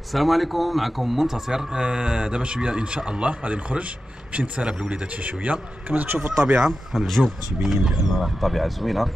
السلام عليكم معكم منتصر. آه دابا شوية إن شاء الله غادي نخرج نمشي نتسالى بالوليدات شي شوية. كما تشوفوا الطبيعة الجو تيبين بأن راه الطبيعة زوينة.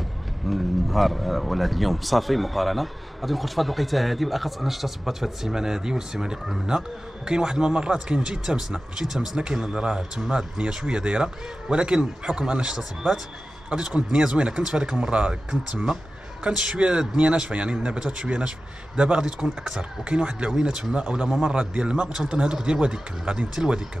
النهار آه، ولا اليوم صافي مقارنة. غادي نخرج في هذه الوقيتة هذه بالأخص أنا شتا صبات في هذه السيمانة هذه والسيمانة اللي قبل منها وكاين واحد الممرات كاين جيت تمسنا. جيت تمسنا كاين راه تما الدنيا شوية دايرة. ولكن بحكم ان شتا صبات غادي تكون الدنيا زوينة. كنت في هذيك المرة كنت تما. كانت شوية الدنيا ناشفة يعني النباتات شوية ناشفة. دابا غادي تكون أكثر وكاين واحد العوينة تما اولا ممرات ديال الماء وتنطن هذوك ديال وادي الكم غادي حتى لوادي الكم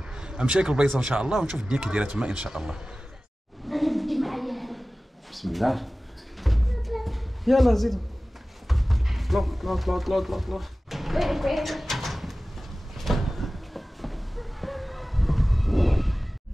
غنمشي لك البلايصه إن شاء الله ونشوف الدنيا كي دايرة تما إن شاء الله. بسم الله. يلا زيد. اطلع اطلع اطلع اطلع اطلع اطلع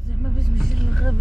زعما باش نمشي للغابة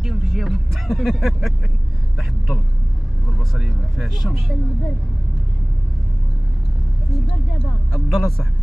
يديهم في جيوبهم تحت الظل. والبصري فيها الشمس البرد. البرد دابا الظل اصاحبي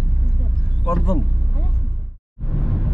والظل.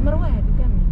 مروه هادو كاملين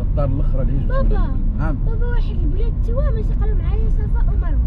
الدار الأخرى اللي جبت بابا. نعم. بابا واحد البلاد توا ما يقالوا معايا صفاء ومروه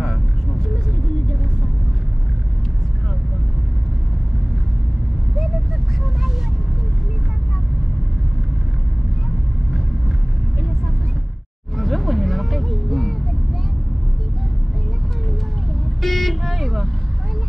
آه شنو؟ تما تيقول لي دابا صفاء سبحان الله. دابا تدخل معايا واحد يكون في صفاء الا صفاء مزون هنا نقي ايوا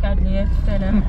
قعد لي السلام.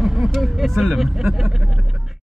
سلم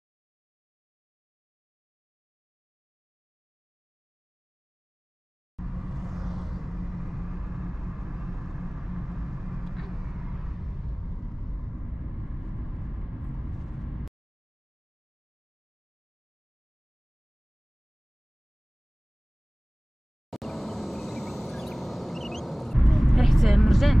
ريحة مرجان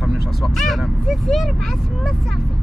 تحملنيش اسواق السلام تسير مع سما صافي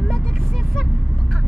اما داك الصفر بقى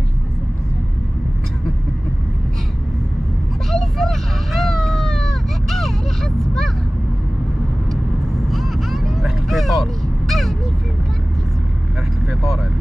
بحال صراحة آه آه ريحة الصباغ ريحة الفيطور اني في الكارتيس ريحة الفيطور هذه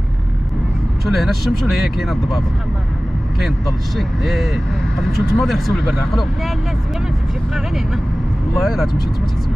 شو اللي هنا الشمس ولا هي كاينة الضبابه كاين الظل. شتي إيه. غادي نمشيو تما غادي نحسوا بالبرد عقلو لا لا سميه ما تمشي بقى غير هنا. والله إلا تمشي تما تحس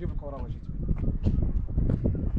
جيب الكره وجيت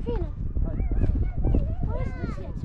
فينا واش نسيت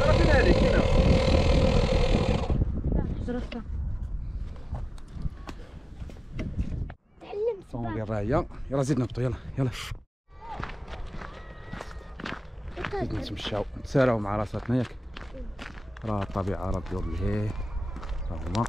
راه فين هذيك فين حجرة الصف تعلمت الطوموبيل راهي يلا زيد نهبطوا يلا يلا. زيد نتمشاو. نتساراو مع راساتنا ياك. راه الطبيعة راه تدور لهيه ها هما.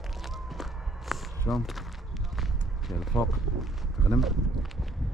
شوف ديال الفوق. الغنم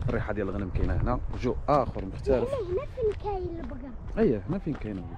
الريحة ديال الغنم كاينة هنا. جو آخر مختلف. هنا فين كاين البقر اييه هنا فين كاين وليدي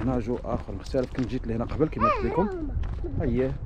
هنا جو آخر مختلف. كنت جيت لهنا قبل كما قلت لكم. أييه.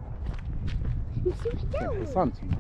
نمشي كاين وحده حصان تما.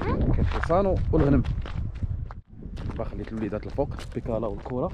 كاين حصان والغنم. دابا خليت الوليدات الفوق البيكالا والكره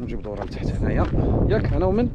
ونجيب دورة لتحت هنايا. ياك أنا ومن؟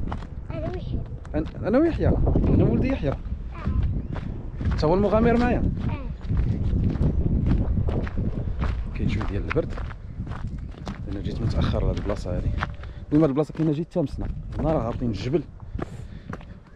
أنا أن- أنا ويحيى. أنا ولدي يحيى. انت هو المغامر معايا. آه. كاين شوية ديال البرد. أنا جيت متأخر لهاد البلاصة هادي. المهم هاد البلاصة كاينة جيت تامسنا. هنا راه هابطين الجبل.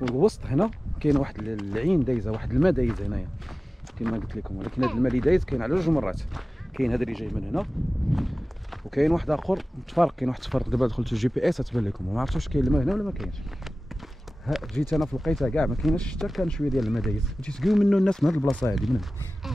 والوسط هنا كاين واحد ال- العين دايزة واحد الماء دايز هنايا. كما قلت لكم. ولكن هذا اللي دايز كاين على جوج مرات. كاين هذا اللي جاي من هنا وكاين واحد آخر متفرق كاين واحد التفرق دابا دخلتو GPS تبان لكم. وما عرفتش كاين الماء هنا ولا ما كاينش. ها جيت أنا في لقيتها كاع ما كايناش حتى كان شوية ديال الماء دايز تيسقيو منه الناس من هاد البلاصة هادي من هنا.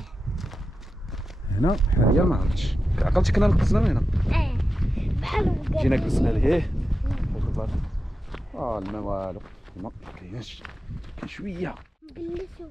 هنا حاليا ما عرفتش. عقلتي كنا نقصنا من هنا. آه بحال جينا جلسنا لهيه آه الماء والو الماء ما كاينش كاين شوية. نجلسو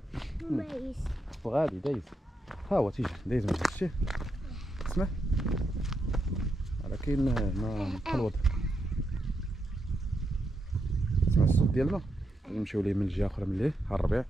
وغادي دايز. ها هو تيجي. دايز ما شفتيه اسمع. ولكن ما مقلوض اسمع الصوت ديال الماء غادي نمشيو ليه من الجهه أخرى من ليه ها الربيع.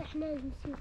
إحنا نمشيو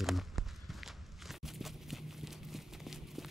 الماء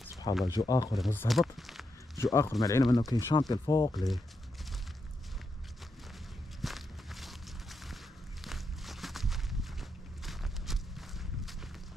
سبحان الله جو آخر بس هبط جو آخر مع العلم إنه كاين شانطي الفوق ليه؟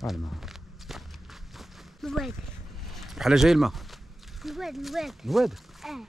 الماء الواد. بحال جاي الماء. الواد الواد. الواد؟ آه.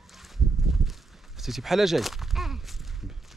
حسيتي بحال جاي؟ آه.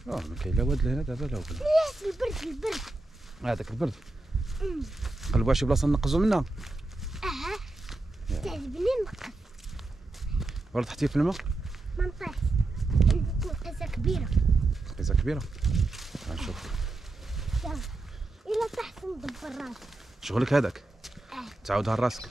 آه ما كاين لا واد لهنا دابا لا ولا البرد البرد. هذاك البرد. قلبوا شي بلاصة نقزوا منها آه تعجبني نقص ولا طحتي في الماء ما نطيحش عندي تنقيسه كبيرة. قيزه كبيرة. غنشوف يلا. إلا طحت ندبر راسي شغلك هذاك؟ آه تعاودها لراسك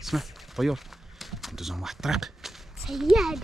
اسمع طيور. ندوزو من واحد الطريق هي هذيك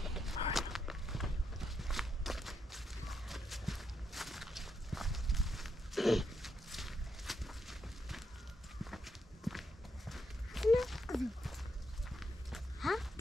نقزو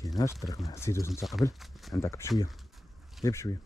كايناش سي دوز انت قبل عندك بشوية. غير بشوية؟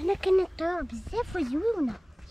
هنا كاين الطيور بزاف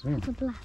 زوين في البلاصه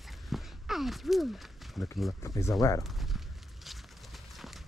آه زوينة. ولكن القيزه واعرة.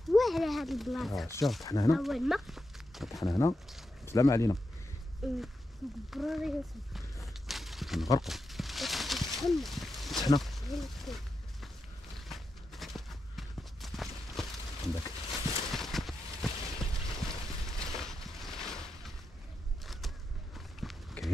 واعرة هاد البلاصة. آه شوف طحنا هنا. أول ما. طحنا هنا. سلام علينا. نغرقوا هنا طحنا عندك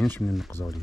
كاينش منين نقزاو ليه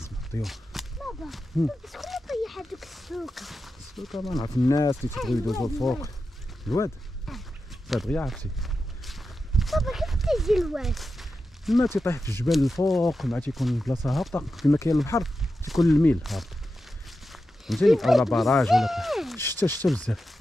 اسمع الطيور بابا مم. شكون اللي طيح هذوك السوكة؟ السوق ما نعرف الناس اللي تبغيو يدوزوا الواد، فوق. الواد؟ الواد غير عرفتي. بابا كيف تيجي الواد؟ ما تيطيح في الجبال الفوق مع تيكون البلاصه هابطة. فيما كاين البحر تيكون الميل هابط. فهمتيني؟ اولا باراج ولا شتا شتا بزاف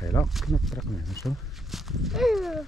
خيلا كنا في الطريق من هنا شوف أوه.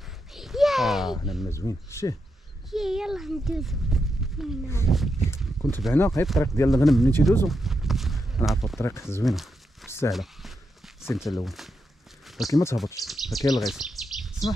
يا آه هنا الماء زوين شتيه يا يلا ندوزو هنا بعنا غير الطريق ديال الغنم منين تيدوزو نعرفو الطريق زوينة سهلة سي انت الأول. ولكن ما تهبطش راه كاين الغيث اسمع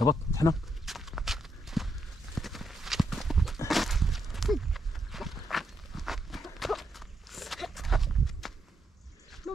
هبط حنا.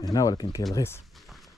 هنا ولكن كاين الغيث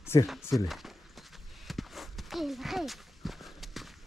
سير سير ليه. كاين الخير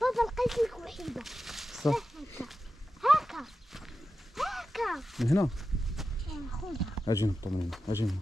بابا لقيت لك وحيدة. صح هكا هكا هكا من هنا؟ أجي نهبطو من هنا أجي من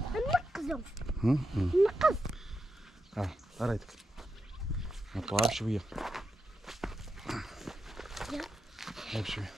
هنا نقزو. هم؟ هم. نقز. آه قريتك نطلع بشويه. غير بشويه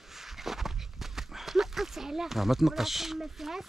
نقص على. آه ما تنقش. ما فيهاش.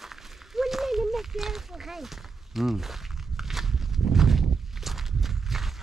ولا ما فيهاش الغير مم.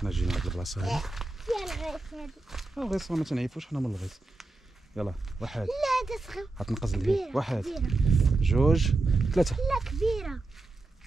حنا جينا هاد البلاصة هادي. فيها الغير هذا آه الغيص ما تنعيفوش حنا من الغيص يلا واحد. لا غتنقز ليه كبيرة واحد. كبيرة. جوج ثلاثة. لا كبيرة.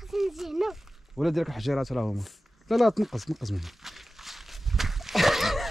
خاصني نزينو. ولا دير لك الحجيرات راه هما. لا لا تنقز تنقز منها.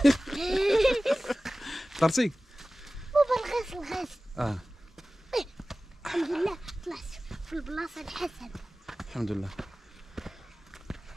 طرتي بابا الغيث الغيث آه. الحمد لله طلعت في البلاصة الحسن. الحمد لله.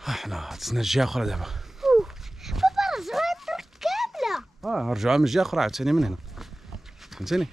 آه، حنا دزنا الجهة أخرى دابا. بابا رجعوا كاملة. آه رجعوا من الجهة أخرى عاوتاني من هنا. فهمتني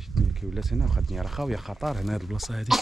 شتني كي ولات هنا واخا الدنيا راه خاوية خطر هنا هاد البلاصة هادي.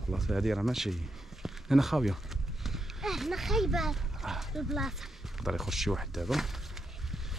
البلاصة هادي راه ماشي هنا خاوية. آه هنا خايبة البلاصة. يقدر يخرج شي واحد دابا.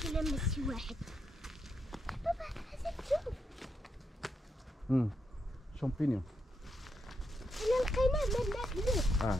يلمس شي واحد. بابا شوف امم شامبينيون انا لقيناه ما ماكلوش آه.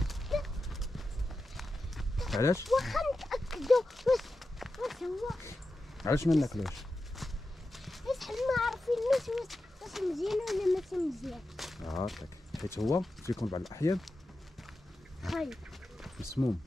علاش؟ واخا نتاكدوا واش واش هو علاش ما ناكلوش؟ حنا ما عارفينوش واش واش مزيان ولا ماشي مزيان. آه هكاك حيت هو تيكون بعض الأحيان. خايب مسموم.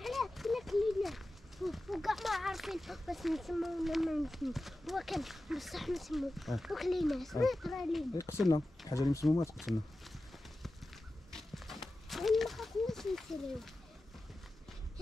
علاه الا كليناه وكاع ما عارفين واش نسمو ولا ما نسمو. هو كان بصح نسمو. آه. وكليناه شنو طرا لينا إيه، قتلنا. الحاجة اللي مسمومه تقتلنا ما خافناش نساليو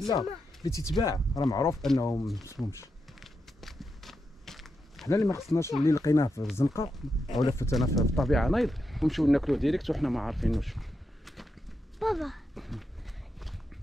لا اللي تيتباع راه معروف أنه ما مسمومش حنا اللي ما خصناش اللي لقيناه في الزنقة اولا فتنا في الطبيعة نايض ونمشيو ناكلوه ديريكت وحنا ما عارفينوش بابا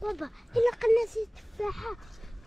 بابا إلا قلنا شي تفاحه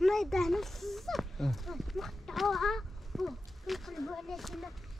نايضه هنا في الصف آه. نقطعوها ونقلبوا عليها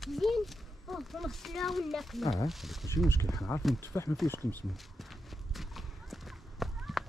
زين. ونغسلوها وناكلوها آه هذاك ماشي مشكل حنا عارفين التفاح ما فيهش اللي مسموم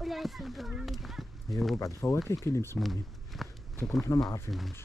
ولا بعويده هي هو بعض الفواكه كاين اللي مسمومين. تنكون حنا ما عارفينهمش.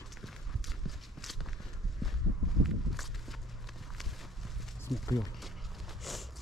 قيور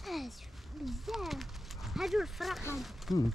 هاجو بزاف. هادو الفراخ هادو.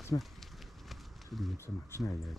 اسمع. اللي سمعت شنو هي هذه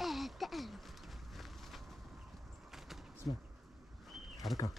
آه تعالوا اسمع. حركة.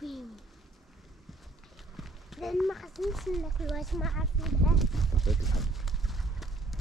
زوين لأن ما خصناش ناكلو واش ما عارفينها عطيك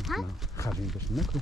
ها؟ خارجين باش ناكلو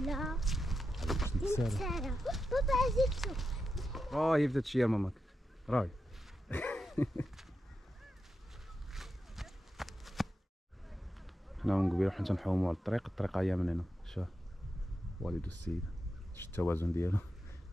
لا. نتسارع بابا زيدتو آه هي بدات تشير ماماك راي حنا من قبيل حنا تنحوموا على الطريق. الطريق هي من هنا. شوف والد السيد شفت التوازن ديالو؟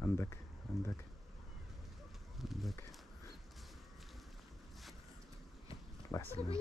عندك عندك عندك. الله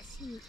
الشيء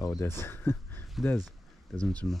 هو داز داز. داز. من تما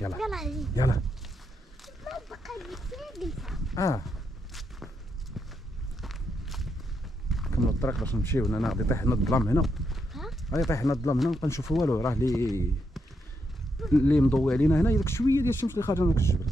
يلا. يلا يلا. آه. كملوا الطريق باش نمشيو. أنا غادي يطيح لنا الظلام هنا؟ غادي يطيح لنا الظلام هنا. مابقى نشوفو والو. راه اللي اللي مضوي علينا. هنا هي داك شوية ديال الشمس اللي خارجة من داك الجبل.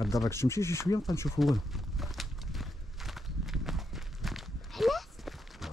هاد دراك الشمسي شي شوية مابقى نشوفو والو علاش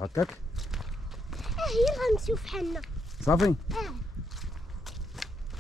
هكاك آه يلا نشوف حنا. صافي؟ آه.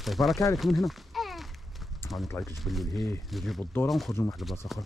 طيب بركه عليك من هنا. آه. غادي نطلع لك الجبل الليل هيه نجيبو الدورة ونخرجوا من واحد البلاصة أخرى.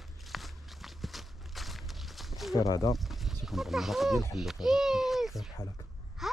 الفير هذا. تيكون بعد المرافق ديال الحلوف بحال هكا ها؟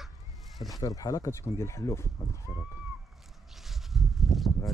هذا الفير بحال هكا تيكون ديال الحلوف. هذا الفير هكا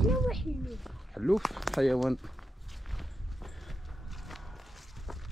شنو هو حلو حلوف حيوان.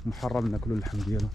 محرم ناكلو اللحم ديالو.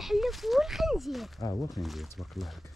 الحلوف هو الخنزير آه هو الخنزير تبارك الله عليك.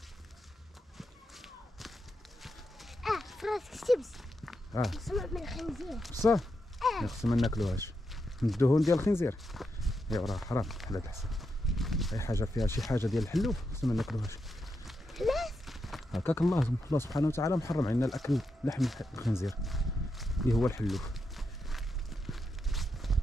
آه فراسك شتبس آه. مصنوع من الخنزير. بصح آه. خصنا ما ناكلوهاش. من الدهون ديال الخنزير. ايوا راه حرام على الحساب. أي حاجة فيها شي حاجة ديال الحلوف خصنا ما ناكلوهاش. علاش هكاك الله الله سبحانه وتعالى محرم علينا الأكل لحم الخنزير. اللي هو الحلوف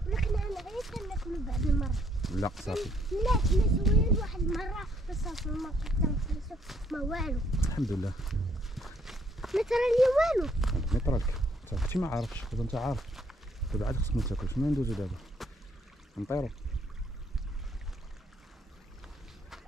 ولكن أنا غير كناكلو بعد المرة لا صافي. لا كنا زوين واحد المرة وصافي ما كنت ما والو. الحمد لله. ما ترى لي والو. مطرق انت كنتي ما عارفش. دابا أنت عارف دابا عاد خصنا تاكل شنو ندوزو دابا؟ نطيرو.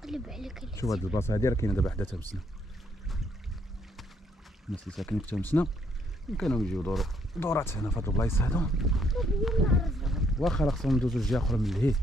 قلب عليك شوف هاد البلاصة هادي راه كاينة دابا حدا تمسنا الناس اللي ساكنين في تمسنا كانوا يجيو دور دورات هنا في هاد البلايص هادو. رزق واخا راه خصنا ندوزو لجهة أخرى من الهيد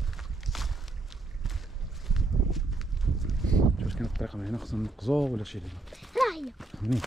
شوف واش كاين من خصنا ننقزو ولا شي حاجة ها هي. منين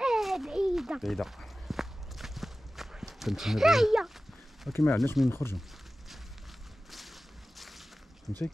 آه بعيدة. بعيدة. كنتسنى ها هي. ولكن ما عندناش منين نخرجوا فهمتي؟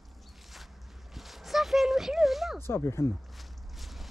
صافي نوحلو هنا. صافي وحنا.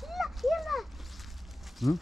لا يلا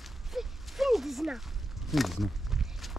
فين دزنا؟ فين دزنا؟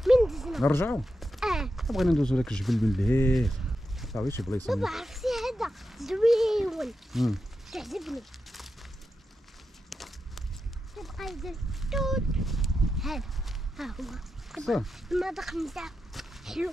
من دزنا؟ نرجعوا آه. بغينا ندوزو داك الجبل من الهيد صافي شي بلايصه بابا عرفتي هذا؟ زويون. تعجبني. تبقى يدير توت هذا. ها هو. المذاق نتاع حلو.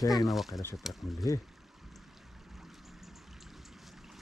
كاينة واقيلا شي طريق من الهيه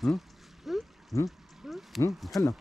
هم؟ هم؟ هم؟ حنا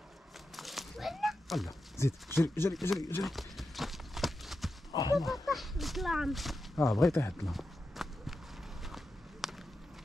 الله. زيد. جري جري جري جري. بابا طاح الظلام. آه بغا يطيح الظلام.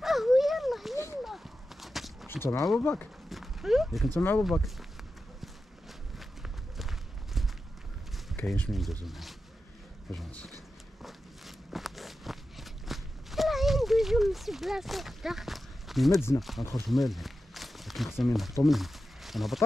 اهو يلا يلا. واش انت مع باباك؟ ياك انت مع باباك. كاينش من ندوزو معاه اجونسك لا يندوزو من بلاصه وحده ما دزنا غنخرجو مال لكن خصنا نهبطو من هنا أنا هبط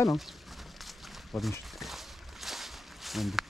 غادي نشدك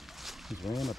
زوينه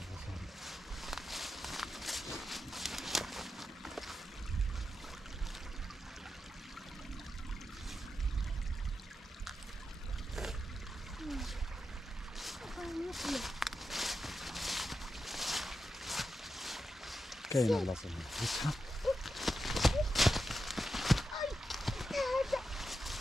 كاينة بلاصه بصحة.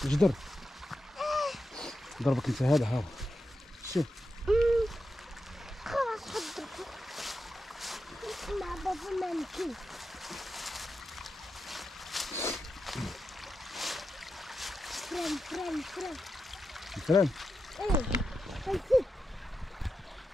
جدر ضربك انت هذا ها. هو. شوف. خلاص حضرتك مع بابا مالكي فرن فرن فرن. الفران إيه نسيت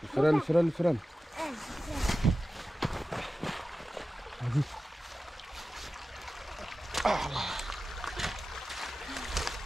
الفران الفران الفران إيه فرن هادي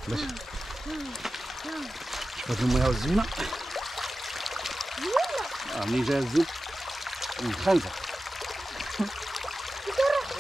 باش شوف المياه الزينه يلا آه ملي جا الزيت خانزه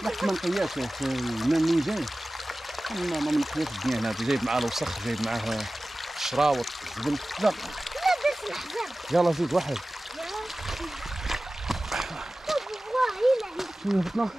واحد ما نقياش الماء منين جاي ما ما نقياش الدنيا هنا جايب معاه الوسخ جايب معاه الشراوط الزبل لا لا بس الحزام يلا زيد واحد شنو هبطنا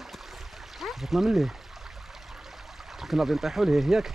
هبطنا من ليه كنا غادي نطيحوا ليه ياك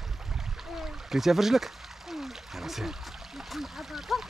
كليتيها في رجلك يلا سير مع بابا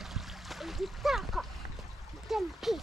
عندي الطاقة تمكي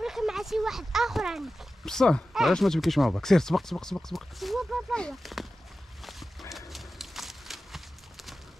ولكن مع شي واحد آخر عندي بصح علاش ما تبكيش مع باباك؟ سير سبق سبق سبق سبق. هو بابايا.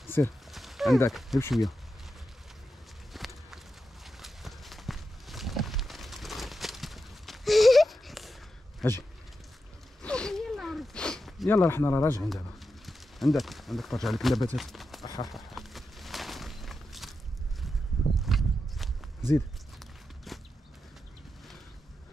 سير عندك غير شوية أجي يلا. رحنا راه راجعين دابا عندك عندك ترجع لك النباتات أح أح أح. زيد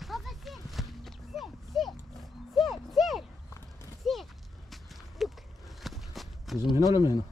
بابا سير سير سير سير سير سير دوك دوزو من هنا ولا من هنا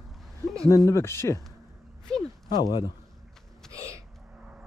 هنا النبك الشيه فين ها هو هذا.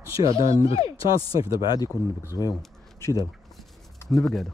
الشيه هذا النبك تا الصيف دابا عادي يكون النبك زويون ماشي دابا. النبك هذا.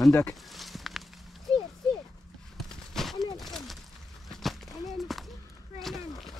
عندك؟ سير سير. أنا نحب. أنا نفسي وأنا نفسي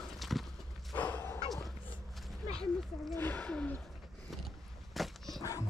ما حمس على نفسي.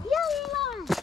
يلا.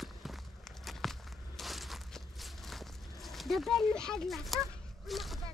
دابا نلحق العصا ونقبض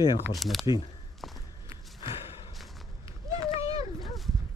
فين خرجنا فين؟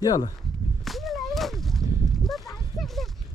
يلا. يلا يلا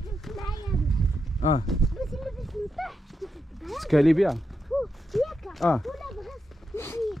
نمشي معايا آه. ياك آه. ولا بغيت نحيي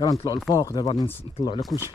يلا نطلعوا الفوق دابا نطلعوا على كلشي.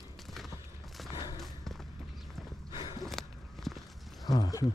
ها شوف.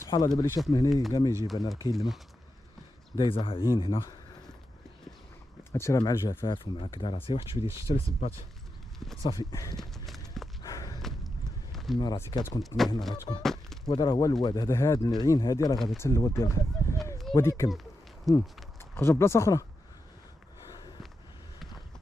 سبحان الله دابا اللي شاف من هنا كاع ما يجيب أنا راه كاين الماء. دايزة عين هنا. هادشي راه مع الجفاف ومع كذا راه سي واحد شوية ديال الشتا اللي صبات صافي. ما راسي كتكون تما هنا راه تكون. وهذا راه هو الواد هذا هاد العين هادي راه غادا حتى الواد ديالها. وادي كم. خرجنا بلاصة أخرى.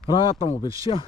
راه الطوموبيل شتيها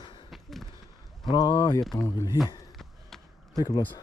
راه هي الطوموبيل هي. ديك البلاصه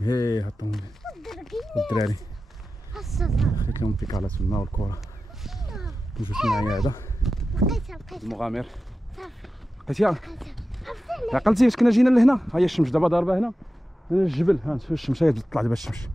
هي ها الطوموبيل. والدراري الصغار خديت لهم بيكالات في الماء والكره نجوش معايا هذا. المغامر. صافي لقيتيها عقلتي فاش كنا جينا لهنا. ها هي الشمس دابا ضاربة هنا. هنا الجبل. ها انت الشمس هي تطلع دابا الشمس.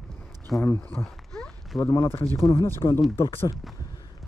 في هاد المناطق اللي تيكونوا هنا تيكون عندهم الظل كثر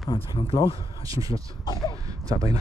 ها انت حنا نطلعوا الشمس جات. تعطينا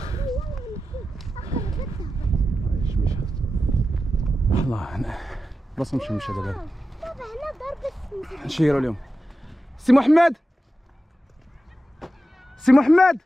الله هنا. بلاصة مشمشة دابا. بابا هنا ضرب السمسم. نشيروا اليوم. سي محمد! سي محمد.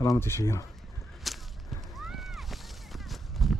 راه ما تيشيروا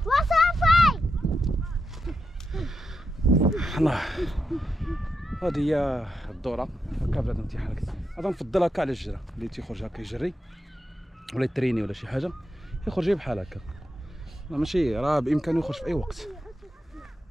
وصافي! الله. هذه هي الدورة. هكا بلاد الامتحان هذا نفضل هكا على الجره اللي تيخرج هكا يجري. ولا يتريني ولا شي حاجة يخرج بحال هكا. ماشي راه بإمكانه يخرج في أي وقت.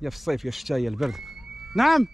يا في الصيف يا الشتاء يا البرد. نعم.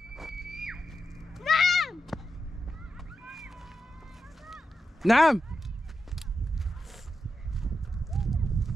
نعم.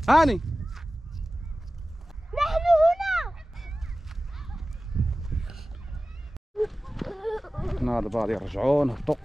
هاني. نحن هنا. هنا البعض يرجعوا نهبطوا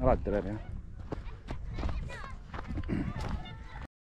راه الدراري.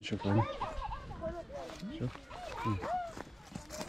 شوف هنا شوف.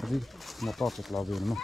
هذي مطار تطلعوا بيه الماء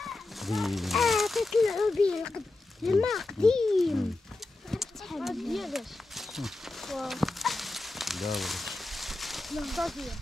آه تطلعوا به الماء قديم لا ولا مغطاسية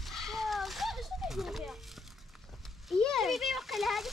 يا بيبي وقل هذه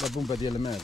لا بومبا ديال الماء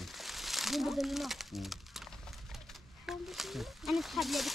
أنا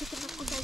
كتب قدام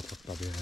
في الطبيعة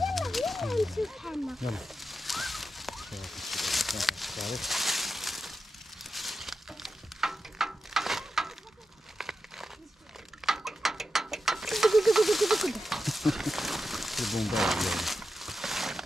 يلا نشوف حالنا يلا.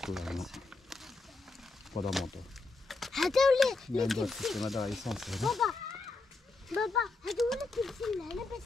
كل الماء هذا ولا بابا بابا هذا ولا تمثيل هنا بس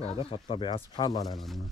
هذا في الطبيعة سبحان الله العظيم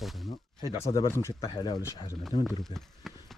حوض هنا. حيد العصا دابا تمشي طيح عليها ولا شي حاجة ما ما نديرو فيها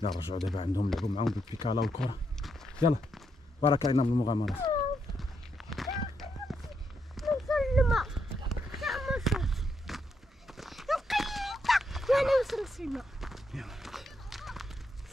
لا رجعوا دابا عندهم لعبوا معاهم بالبيكالا والكرة يلا بارك علينا من المغامرات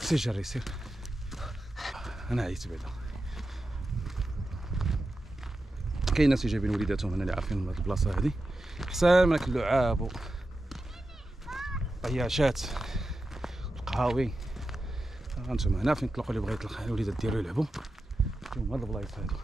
سير جري سير. أنا عييت بعدا. كاين ناس جايبين وليداتهم هنا اللي عارفين من هاد البلاصة هادي. احسن من اللعاب. و طياشات. القهاوي. هانتوما هنا فين تلقوا اللي يطلق الوليدات ديالو يلعبوا؟ هما هاد البلايص هادو.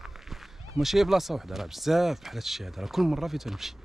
ماشي بلاصة وحدة راه بزاف بحال هادشي هذا. راه كل مرة فين تنمشي.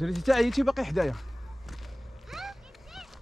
جريتي تا عييتي باقي حدايا؟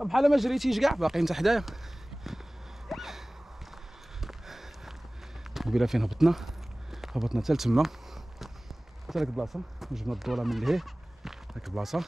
بحال ما جريتيش كاع باقي أنت حدايا؟ قبيله فين هبطنا؟ هبطنا حتى لتما حتى لك البلاصه وجبنا الدورة من لهيه. هاك البلاصه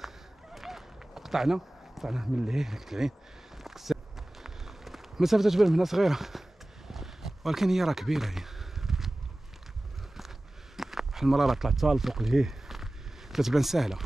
قطعنا. قطعنا من لهيه. هاك العين المسافه من هنا صغيرة. ولكن هي راه كبيرة هي. واحد المره راه طلعت حتى الفوق لهيه. تتبان سهلة.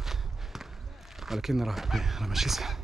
ولكن راه راه ماشي سهل.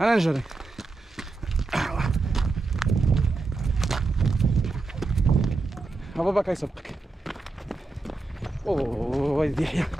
أنا نجري. بابا كيسبقك أوه وليدي يحيى.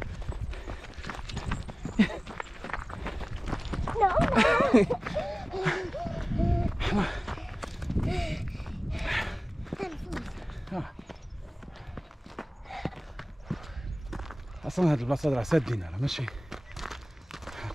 أصلا هاد البلاصة راه سادين راه ماشي.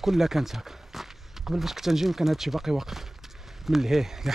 كلها كانت هكا. قبل باش كنت نجي كان هادشي باقي واقف. من لهيه كاع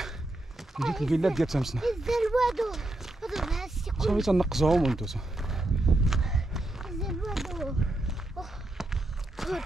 جيت الفيلات ديال تمسنا إذا الوادو هذا الهاسي كله صافي تنقصهم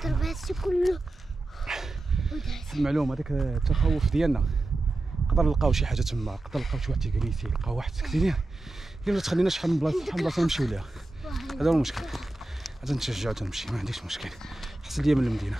الهاسي كله المعلومة هذاك التخوف ديالنا. نقدر نلقاو شي حاجة تما نقدر نلقاو شي واحد تيجليسي نلقاو واحد سكتينيه اللي تخلينا شحال من بلاصة شحال من بلاصة نمشيو ليها. هذا هو المشكل. غادي نتشجعو تنمشي ما عنديش مشكل. احسن ليا من المدينة.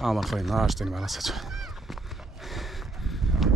آه ما فايناش تاني مع راساتو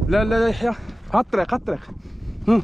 لا لا لا يحيى. ها الطريق ها الطريق. هم.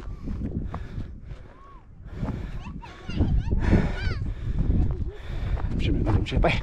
مشي من هنا مشي طيح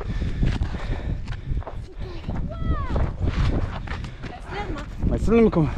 الله يسلمكم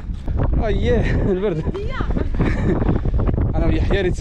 اييه البرد أنا ويحيى ريت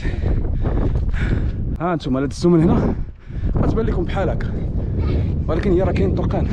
ها أنتم لا دزتو من هنا غتبان لكم بحال هكا ولكن هي راه كاين طرقان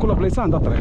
كل بلايصه عندها طريق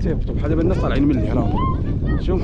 تيهبطوا بحال دابا الناس طالعين من اللي هنا شوف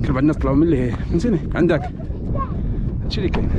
كاين بعض الناس طلعوا من اللي فهمتيني عندك. هادشي اللي كاين.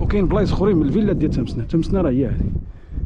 وكاين بلايص أخرين من الفيلا ديال تمسنا. تمسنا راه هي هذه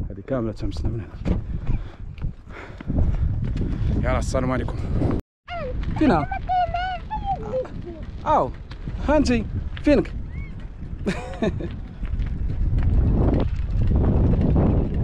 هذه كاملة تمسنا من هنا. يلا السلام عليكم. فينها؟ أو ها أنتي. فينك؟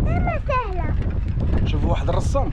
ما سهلة. شوفوا واحد الرسام.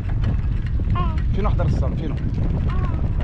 آه. فين واحد الرسام؟ فينو؟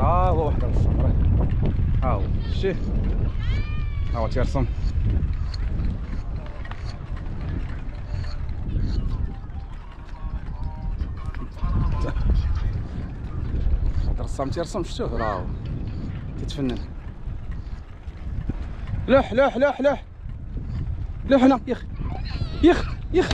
ها هو واحد الرسام راه ها هو شتيه ها هو تيرسم الرسام تيرسم شفتوه؟ راه هو تيتفنن لوح لوح لوح لوح. لوح هنا. يخ يخ يخ.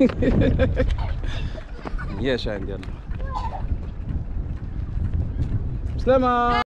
يا شاهد ديالنا. Slema!